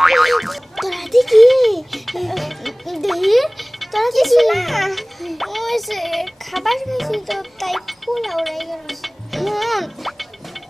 তোরা দেখি দেখি তোরা কিছু না। ওই যে খাবার খাইছি তো তাই ফুলা উড়াই গেল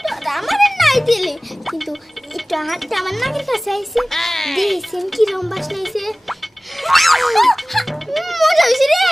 তোরা আমার নাই দিলি কিন্তু একটু হাতটা আমার নাকের কাছে আইছে। দিয়েছেন কিরম বাসনা আইছে মজা হয়েছে রে।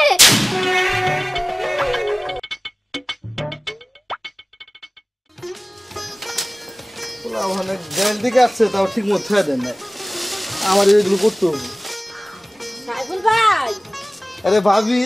ওখানে গ্যাস দিকে আসছে তাও ঠিক মতো দেন না। আমার এগুলো করতে হবে। সাইফুল ভাই। আরে ভাবি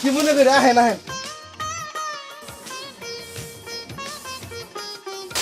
কি মনে করে? আহে না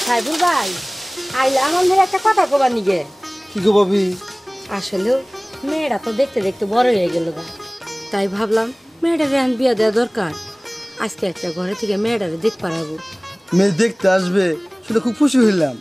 সাইফুল ভাই আইলে আমাদের একটা কথা কবার নিগে। কি গো ভাবি? আসলেও মেয়েটা তো দেখতে দেখতে বড় হয়ে গেল গা। তাই ভাবলাম মেয়েটার এখন বিয়া দেওয়া দরকার। আজকে একটা ঘরে থেকে মেয়েটারে দেখ পারাবো। মেয়ে দেখতে আসবে শুনে খুব খুশি হইলাম।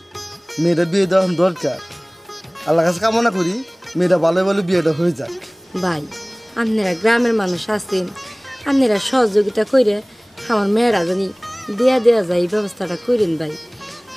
মেয়েটা বিয়ে দেওয়া দরকার। আল্লাহ কাছে কামনা করি। মেয়েটা ভালো ভালো বিয়েটা হয়ে যাক। ভাই আপনারা গ্রামের মানুষ আছেন আপনারা সহযোগিতা করে আমার মেয়েরা জানি দেয়া দেয়া যায় এই ব্যবস্থাটা করেন ভাই।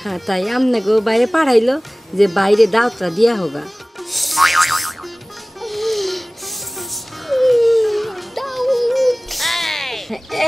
হ্যাঁ তাই আপনাকেও বাইরে পাঠাইলো যে বাইরে দাওয়াতটা দিয়া হোগা।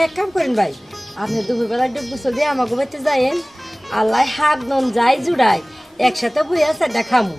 এক কাম করেন ভাই আপনি দুপুরবেলা ডুব গোসল দিয়ে আমাকে বাড়িতে যাইন আল্লাহ হাত নন যাই জুড়াই একসাথে বইয়া আছে দেখামু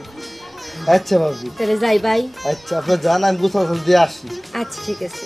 আচ্ছা ভাবি। তাহলে যাই ভাই আচ্ছা আপনার জান আমি গোসল দিয়ে আসি। আচ্ছা ঠিক আছে।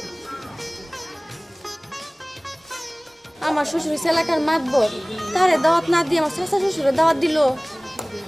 আমার শ্বশুর এলাকার মাতবর। তারে দাওয়াত না দিয়ে আমার চাচা শ্বশুরে দাওয়াত দিল?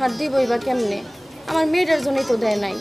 আর দিবই বা কেমনে? আমার মেয়েটার জন্যই তো দেয় নাই।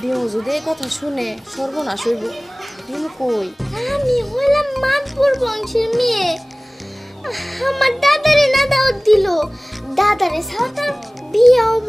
ডিমু যদি এই কথা শুনে সর্বনাশ হইব। ডিমু কই? আমি হলাম মাতপুর বংশের মেয়ে। আমার দাদারে না দাওয়াত দিল। দাদারে সাঁতার বিয়ে হব।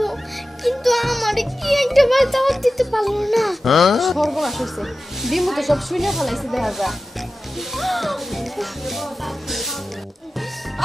কিন্তু আমার কি একটা বার দাওয়াত দিতে পারল না? সর্বনাশ হইছে। ডিমু তো সব শুনে ফেলাইছে দেখা যা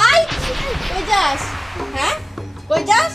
আই কই যাস? হ্যাঁ? কই যাস?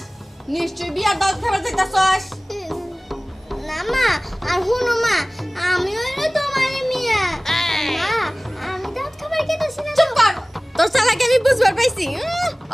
নিশ্চয় বিয়ার দাওয়াত খাবার যাইতাছস। না মা আর হুনো মা আমি হইল তোমার মেয়ে। চালাকে আমি বুঝবার পাইছি।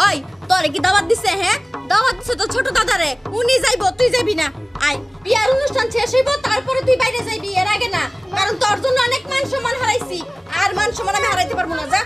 ওই তোরে কি দাওয়াত দিছে হ্যাঁ? দাওয়াত দিছে তো ছোট দাদারে। উনি যাইবো তুই যাবি না। আই বিয়ার অনুষ্ঠান শেষ হইব তারপরে তুই বাইরে যাইবি এর আগে না। কারণ তোর জন্য অনেক মান সম্মান হারাইছি। আর মান সম্মান আমি হারাইতে পারব না যা।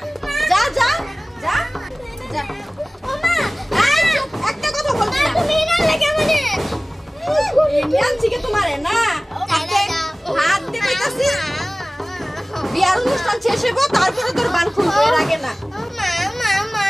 যা যা যা। যা। ওমা এই চুপ, একটা কথা বলবি না তুমি না লাগে মানে ইন্ডিয়ান থেকে তোমারে না? হাত দে, হাত বিয়ার অনুষ্ঠান শেষ হইব তারপরে তোর বান খুলবো এর আগে না মা মা মা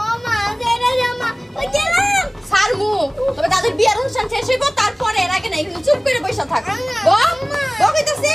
ও মা দেরা জামা ও গেলাম সারমু তবে তাদের বিয়ার অনুষ্ঠান শেষ হইব তারপরে এর আগে না এখানে চুপ করে বসে থাক কইতাছি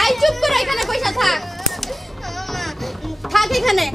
এই চুপ করে এখানে বসে থাক থাক এখানে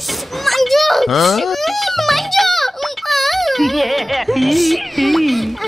Manju! Manju!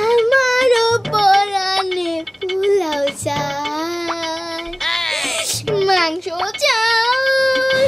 আমার পরাণে পোলাও চাই মাংস চাই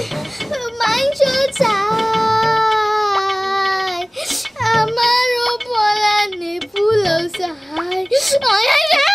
মাংস চাই আমার পরাণে পোলাও চাই আয় আয় রে!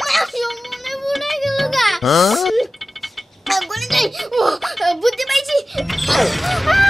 মাংস মনে পড়ে গেল গা বলে যাই ও বুদ্ধি পাইছি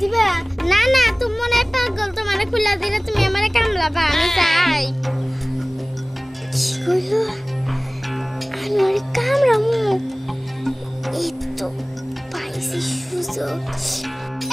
দিবা? না না তুমি মনে হয় পাগল তোমার খুলে দিলে তুমি আমারে কামলাবা আমি চাই। কি কইলো? আমি কামড়ামু? এই তো পাইছি সুযোগ।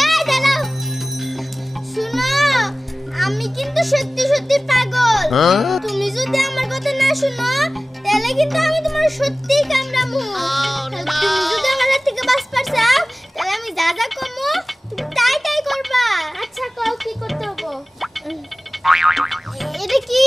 এই দাঁড়াও। শুনো আমি কিন্তু সত্যি সত্যি পাগল। তুমি যদি আমার কথা না শুনো তাহলে কিন্তু আমি তোমার সত্যিই কামড়ামু। তুমি যদি আমার হাত থেকে বাস পারছাও তাহলে আমি যা যা কমু করবা? আচ্ছা কও কি করতে হব? এটা কি?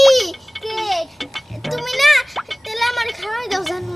কেক তুমি না তাহলে আমার খাওয়াই দাও জানো।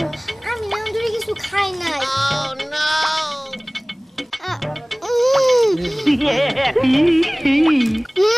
আমি না ধরে কিছু খাই নাই। আ, উম।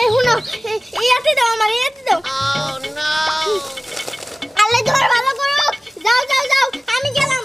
এই শুনো এ- ইয়াতে দাও আমার ইয়াতে দাও। আল্লাহ তোমার ভালো করো। যাও যাও যাও আমি গেলাম।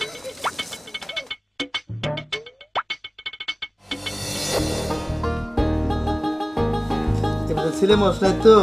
এবার ছেলে মশলাই তো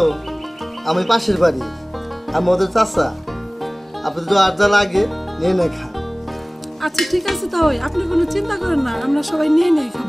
আমি পাশের বাড়ি আমি ওদের চাষা আপনি তো আর যা লাগে নিয়ে নেয় খা আচ্ছা ঠিক আছে তাই আপনি কোনো চিন্তা করেন না আমরা সবাই নিয়ে নিয়ে খাব।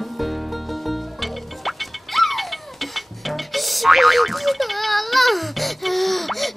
আল্লাহ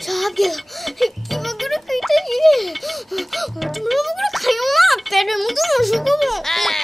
সব গেল কি বকুরে খাইতে গিয়ে তোমরা বকুরে খাইও না পেটের মতো অসুখ হব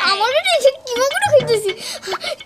আমার এটা এসে কি খাইতেছি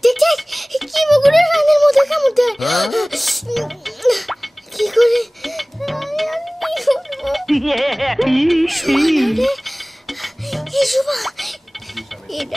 দেখ দেখ কি বকুরে রানের মধ্যে কামড় কি করে আমি আর কি করব? শোভা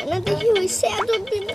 না দেখি ওই স্যাদ দিন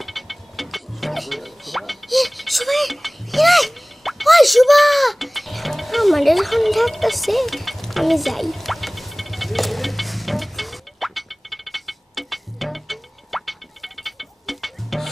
আমি যাই।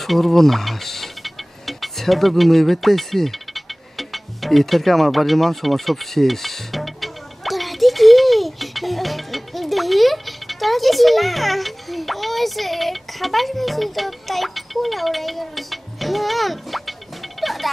সর্বনাশ। ছেদা ঘুমিয়ে বেতাইছে এ থেকে আমার বাড়ির মানুষ আমার সব শেষ। তোরা দেখি। দেখি। তোরা কিছু না। ওই খাবার খাইছি তো তাই ফুল আউড়াই গেল।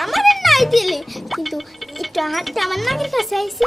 আমার নাই দিলি কিন্তু একটু হাতটা আমার নাকের কাছে আইছে।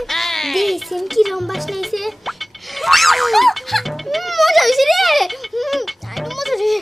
দেখছেন কি মজা রে। হুম, আরে মজা রে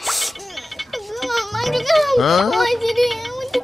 হয়েছে রে আমার তো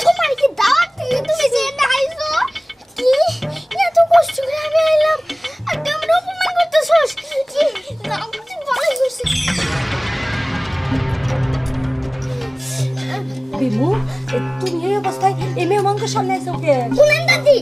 তোমার কি দাওয়াত তুমি যে আইছো কি? এত কষ্ট করে আমি আইলাম। সামনে শুনেন দাদি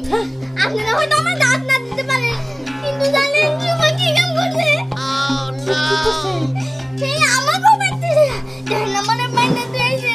আপনারা হয়তো আমার দাঁত না দিতে পারেন কিন্তু জানেন কি কাম করছে? আমাকেও জানেন আমার বাইরে দিয়েছে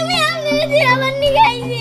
আমি আপনাদের দিয়ে নিয়ে আইছি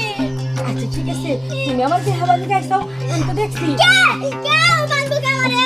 আচ্ছা ঠিক আছে। তুমি আমার যে হাওয়া দিকে আসছো আমি তো দেখছি। কে? কে বান্ধব কামারে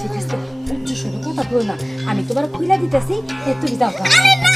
ঠিক আছে উচ্চ স্বরে কথা বলো না। আমি তোমার খুলে দিতেছি তুমি যাও। আরে না!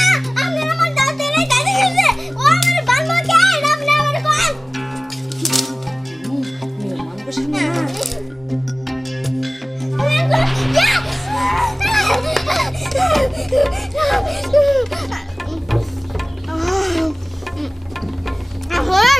এখন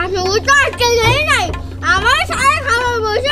আপনি উল্টো আটকে গেলে নাই আমার সারা খাবার বসে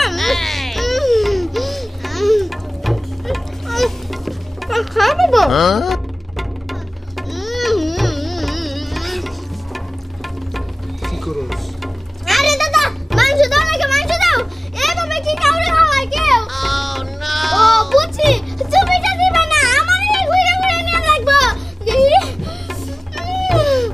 খাব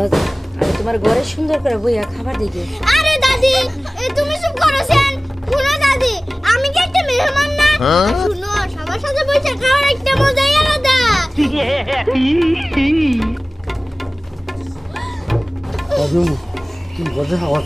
আমি তোমার ঘরে সুন্দর করে বইয়া খাবার দিকে আরে দাদি এ তুমি সব করেছেন শুনো দাদি আমি কি একটা মেহমান না? শুনো সবার সাথে বসে খাওয়ার একটা মজাই আলাদা। তুমি বসে খাওয়া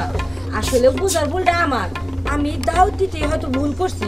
না আসলে বুঝার ভুলটা আমার। আমি দাওয়াত দিতে হয়তো ভুল করছি।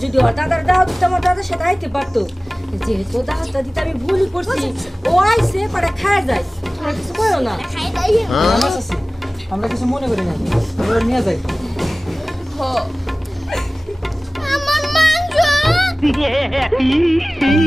যদি ওর দাদার দাওয়াত দিতে আমার দাদার সাথে আইতে পারতো। যেহেতু দাওয়াতটা দিতে আমি ভুল করছি ও আইসে পরে খায় যায়। তোমরা কিছু করো না। খাই দাই আমার কিছু মনে করি না। আমরা নিয়ে যাই। আমার মাংস।